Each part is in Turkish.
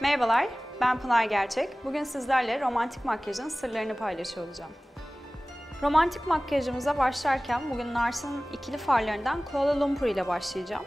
Merhabalar, ben Pınar Gerçek. Bugün sizlerle romantik makyajın sırlarını paylaşıyor olacağım. Romantik makyajımıza başlarken bugün Nars'ın ikili farlarından Kuala Lumpur ile başlayacağım.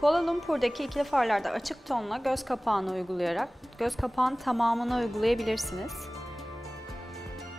Kuala Lumpur'daki ikili farlarda açık tonla göz kapağını uygulayarak göz kapağının tamamını uygulayabilirsiniz.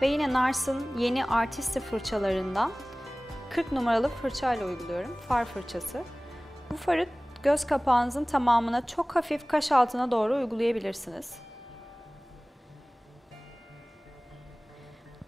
Ve yine Nars'ın yeni Artisti fırçalarından 40 numaralı fırçayla uyguluyorum. Far fırçası. Bu farı göz kapağınızın tamamına çok hafif kaş altına doğru uygulayabilirsiniz.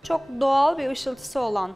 Çok doğal bir ışıltısı olan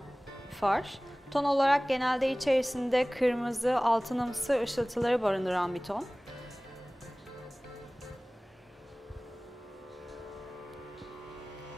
far. Ton olarak genelde içerisinde kırmızı, altınımsı ışıltıları barındıran bir ton.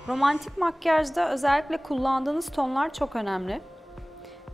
Romantik makyajda özellikle kullandığınız tonlar çok önemli.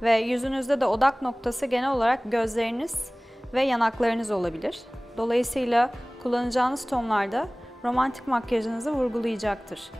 Ve yüzünüzde de odak noktası genel olarak gözleriniz ve yanaklarınız olabilir. Dolayısıyla kullanacağınız tonlarda romantik makyajınızı vurgulayacaktır.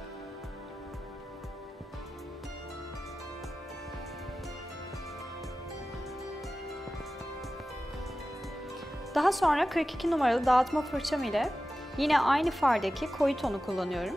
Daha sonra 42 numaralı dağıtma fırçam ile yine aynı fardaki koyu tonu kullanıyorum.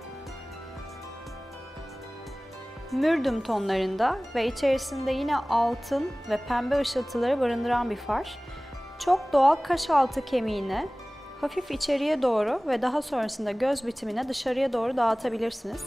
Mürdüm tonlarında ve içerisinde yine altın ve pembe ışıltıları barındıran bir far. Çok doğal kaş altı kemiğine hafif içeriye doğru ve daha sonrasında göz bitimine dışarıya doğru dağıtabilirsiniz.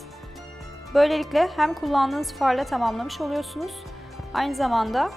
Böylelikle hem kullandığınız farla tamamlamış oluyorsunuz, aynı zamanda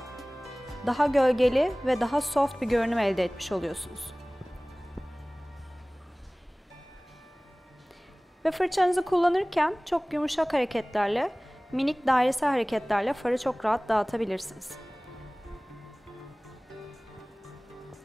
daha gölgeli ve daha soft bir görünüm elde etmiş oluyorsunuz. Ve fırçanızı kullanırken çok yumuşak hareketlerle, minik dairesel hareketlerle farı çok rahat dağıtabilirsiniz.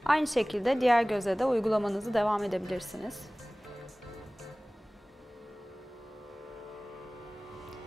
Aynı şekilde diğer göze de uygulamanızı devam edebilirsiniz.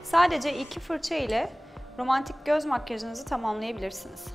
Sadece iki fırça ile romantik göz makyajınızı tamamlayabilirsiniz.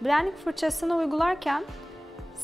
Blending fırçasını uygularken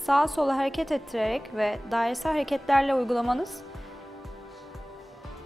sağa sola hareket ettirerek ve dairesel hareketlerle uygulamanız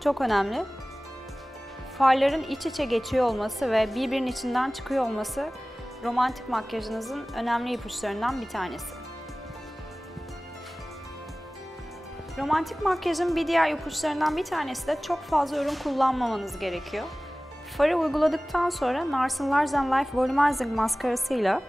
çok önemli. Farların iç içe geçiyor olması ve birbirinin içinden çıkıyor olması romantik makyajınızın önemli ipuçlarından bir tanesi. Romantik makyajın bir diğer ipuçlarından bir tanesi de çok fazla ürün kullanmamanız gerekiyor. Farı uyguladıktan sonra Nars'ın Large Life Volumizing maskarasıyla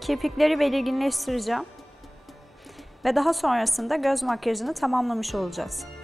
kirpikleri belirginleştireceğim. Ve daha sonrasında göz makyajını tamamlamış olacağız.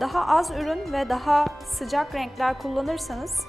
Daha az ürün ve daha sıcak renkler kullanırsanız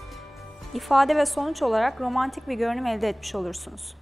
ifade ve sonuç olarak romantik bir görünüm elde etmiş olursunuz.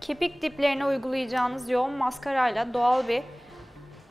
Kepik diplerine uygulayacağınız yoğun maskarayla doğal bir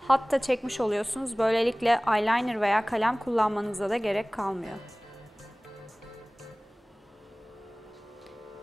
hatta çekmiş oluyorsunuz. Böylelikle eyeliner veya kalem kullanmanıza da gerek kalmıyor.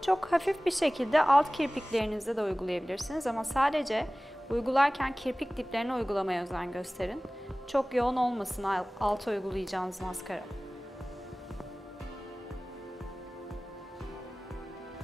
Çok hafif bir şekilde alt kirpiklerinizde de uygulayabilirsiniz ama sadece uygularken kirpik diplerine uygulamaya özen gösterin. Çok yoğun olmasın alta uygulayacağınız maskara.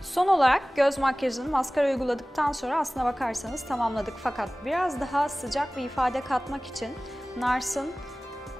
Son olarak göz makyajını maskara uyguladıktan sonra aslına bakarsanız tamamladık. Fakat biraz daha sıcak bir ifade katmak için Nars'ın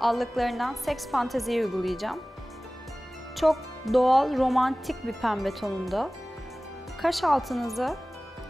allıklarından Sex Fantasy'yi uygulayacağım. Çok doğal, romantik bir pembe tonunda. Kaş altınızı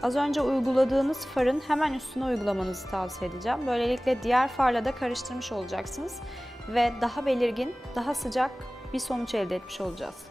az önce uyguladığınız farın hemen üstüne uygulamanızı tavsiye edeceğim. Böylelikle diğer farla da karıştırmış olacaksınız ve daha belirgin, daha sıcak bir sonuç elde etmiş olacağız.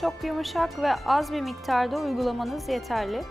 Çok yumuşak ve az bir miktarda uygulamanız yeterli.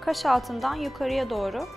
Kaş altından yukarıya doğru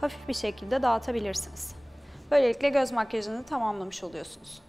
hafif bir şekilde dağıtabilirsiniz. Böylelikle göz makyajını tamamlamış oluyorsunuz.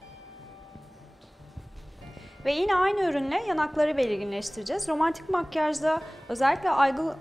Ve yine aynı ürünle yanakları belirginleştireceğiz. Romantik makyajda özellikle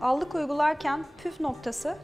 allık uygularken püf noktası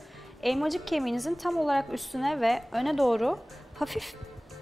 elmacık kemiğinizin tam olarak üstüne ve öne doğru hafif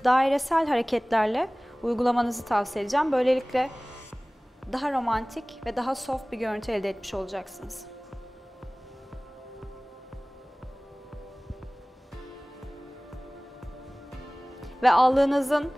dairesel hareketlerle uygulamanızı tavsiye edeceğim. Böylelikle daha romantik ve daha soft bir görüntü elde etmiş olacaksınız. Ve allığınızın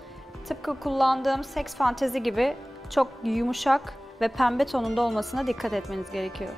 tıpkı kullandığım Sex Fantasy gibi çok yumuşak ve pembe tonunda olmasına dikkat etmeniz gerekiyor.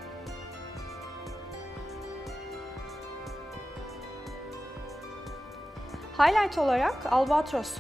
Highlight olarak Albatros.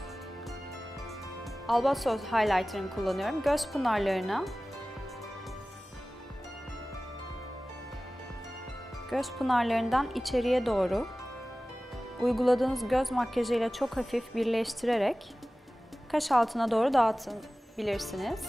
Albatros highlighter'ını kullanıyorum. Göz pınarlarına göz pınarlarından içeriye doğru uyguladığınız göz makyajıyla çok hafif birleştirerek kaş altına doğru dağıtabilirsiniz.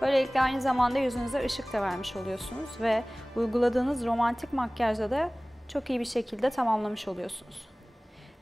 Böylelikle aynı zamanda yüzünüze ışık da vermiş oluyorsunuz ve uyguladığınız romantik makyajda da çok iyi bir şekilde tamamlamış oluyorsunuz.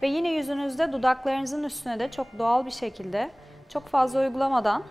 Ve yine yüzünüzde dudaklarınızın üstüne de çok doğal bir şekilde çok fazla uygulamadan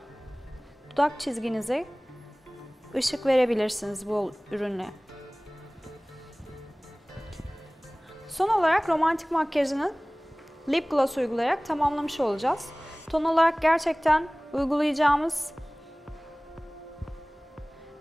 dudak çizginize ışık verebilirsiniz bu ürünle. Son olarak romantik makyajını lip gloss uygulayarak tamamlamış olacağız. Ton olarak gerçekten uygulayacağımız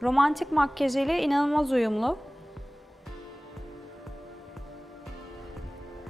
romantik makyajı ile inanılmaz uyumlu.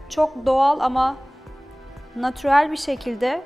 Çok doğal ama natürel bir şekilde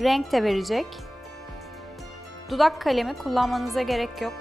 renk de verecek. Dudak kalemi kullanmanıza gerek yok.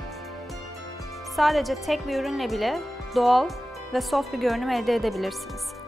Sadece tek bir ürünle bile doğal ve soft bir görünüm elde edebilirsiniz.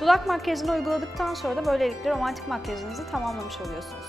Dudak makyajını uyguladıktan sonra da böylelikle romantik makyajınızı tamamlamış oluyorsunuz.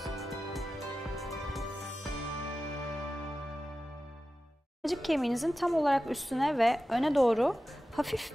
Elmacık kemiğinizin tam olarak üstüne ve öne doğru hafif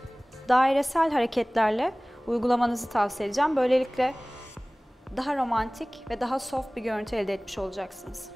dairesel hareketlerle uygulamanızı tavsiye edeceğim. Böylelikle daha romantik ve daha soft bir görüntü elde etmiş olacaksınız.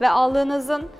Ve aldığınızın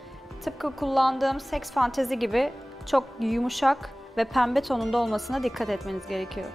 tıpkı kullandığım seks fantezi gibi çok yumuşak ve pembe tonunda olmasına dikkat etmeniz gerekiyor.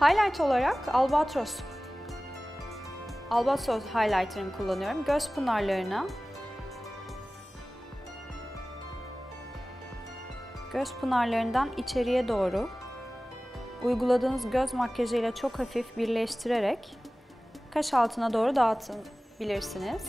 Highlight olarak Albatros. Albatros highlighter'ını kullanıyorum. Göz pınarlarına göz pınarlarından içeriye doğru uyguladığınız göz makyajıyla çok hafif birleştirerek kaş altına doğru dağıtabilirsiniz.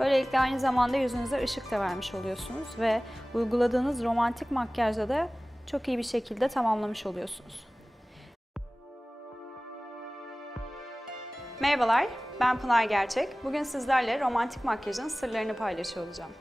Böylelikle aynı zamanda yüzünüze ışık da vermiş oluyorsunuz ve uyguladığınız romantik makyajda da çok iyi bir şekilde tamamlamış oluyorsunuz. Merhabalar, ben Pınar Gerçek. Bugün sizlerle romantik makyajın sırlarını paylaşıyor olacağım.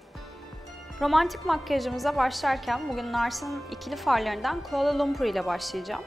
Romantik makyajımıza başlarken bugün Nars'ın ikili farlarından Kuala Lumpur ile başlayacağım.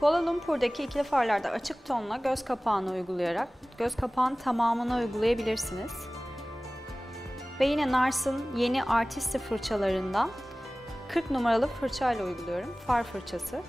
Kuala Lumpur'daki ikili farlarda açık tonla göz kapağını uygulayarak göz kapağın tamamını uygulayabilirsiniz. Ve yine Nars'ın yeni Artisti fırçalarından 40 numaralı fırçayla uyguluyorum. Far fırçası.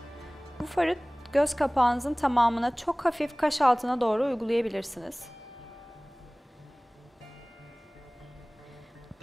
Bu farı göz kapağınızın tamamına çok hafif kaş altına doğru uygulayabilirsiniz.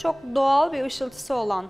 Çok doğal bir ışıltısı olan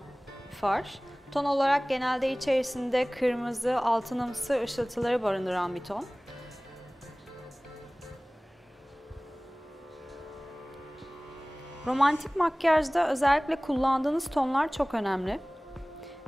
far. Ton olarak genelde içerisinde kırmızı, altınımsı ışıltıları barındıran bir ton. Romantik makyajda özellikle kullandığınız tonlar çok önemli.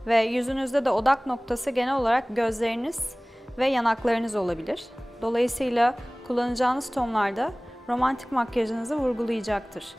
Ve yüzünüzde de odak noktası genel olarak gözleriniz ve yanaklarınız olabilir. Dolayısıyla kullanacağınız tonlarda romantik makyajınızı vurgulayacaktır.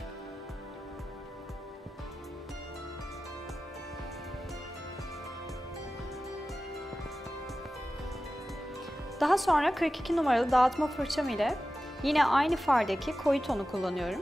Daha sonra 42 numaralı dağıtma fırçam ile yine aynı fardaki koyu tonu kullanıyorum.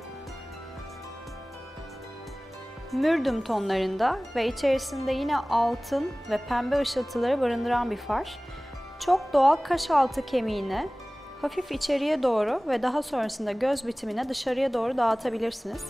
Mürdüm tonlarında ve içerisinde yine altın ve pembe ışıltıları barındıran bir far. Çok doğal kaş altı kemiğine hafif içeriye doğru ve daha sonrasında göz bitimine dışarıya doğru dağıtabilirsiniz.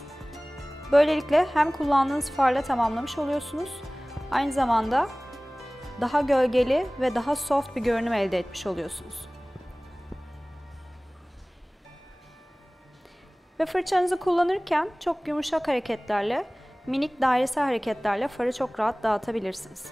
Böylelikle hem kullandığınız farla tamamlamış oluyorsunuz, aynı zamanda daha gölgeli ve daha soft bir görünüm elde etmiş oluyorsunuz. Ve fırçanızı kullanırken çok yumuşak hareketlerle, minik dairesel hareketlerle farı çok rahat dağıtabilirsiniz.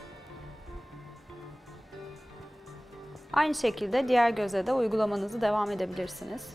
Aynı şekilde diğer göze de uygulamanızı devam edebilirsiniz.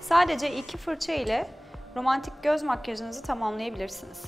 Sadece iki fırça ile romantik göz makyajınızı tamamlayabilirsiniz.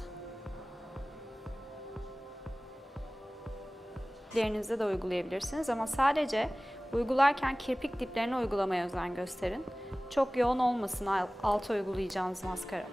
Derinizde de uygulayabilirsiniz ama sadece Uygularken kirpik diplerine uygulamaya özen gösterin. Çok yoğun olmasın al- alta uygulayacağınız maskara.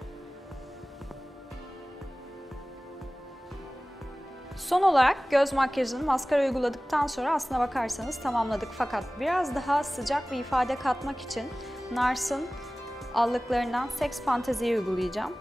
Son olarak göz makyajını maskara uyguladıktan sonra aslına bakarsanız tamamladık. Fakat biraz daha sıcak bir ifade katmak için Nars'ın allıklarından Sex Fantasy'yi uygulayacağım.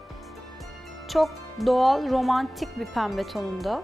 Çok doğal, romantik bir pembe tonunda.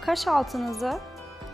Kaş altınıza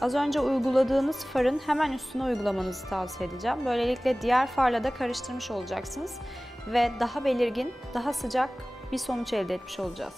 az önce uyguladığınız farın hemen üstüne uygulamanızı tavsiye edeceğim. Böylelikle diğer farla da karıştırmış olacaksınız ve daha belirgin, daha sıcak bir sonuç elde etmiş olacağız.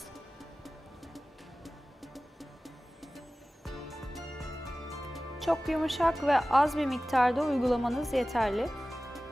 Çok yumuşak ve az bir miktarda uygulamanız yeterli.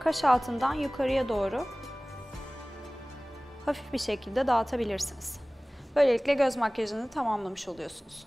Kaş altından yukarıya doğru hafif bir şekilde dağıtabilirsiniz. Böylelikle göz makyajını tamamlamış oluyorsunuz.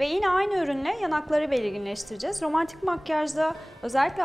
Ve yine aynı ürünle yanakları belirginleştireceğiz. Romantik makyajda özellikle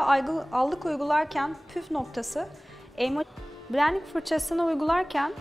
allık uygularken püf noktası blending fırçasını uygularken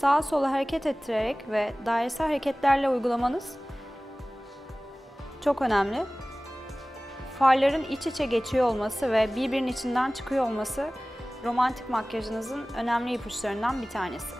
sağa sola hareket ettirerek ve dairesel hareketlerle uygulamanız çok önemli. Farların iç içe geçiyor olması ve birbirinin içinden çıkıyor olması romantik makyajınızın önemli ipuçlarından bir tanesi.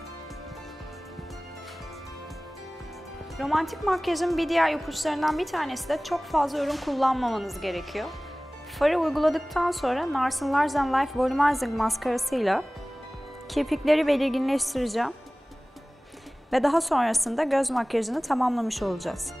Romantik makyajın bir diğer ipuçlarından bir tanesi de çok fazla ürün kullanmamanız gerekiyor. Farı uyguladıktan sonra Nars'ın Large and Life Volumizing maskarasıyla kirpikleri belirginleştireceğim. Ve daha sonrasında göz makyajını tamamlamış olacağız.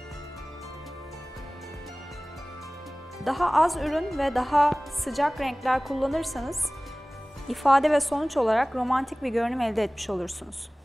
Daha az ürün ve daha sıcak renkler kullanırsanız ifade ve sonuç olarak romantik bir görünüm elde etmiş olursunuz.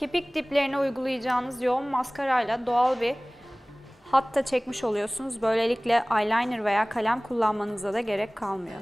Kepik diplerine uygulayacağınız yoğun maskarayla doğal bir hatta çekmiş oluyorsunuz. Böylelikle eyeliner veya kalem kullanmanıza da gerek kalmıyor.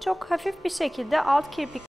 Çok hafif bir şekilde alt kirpik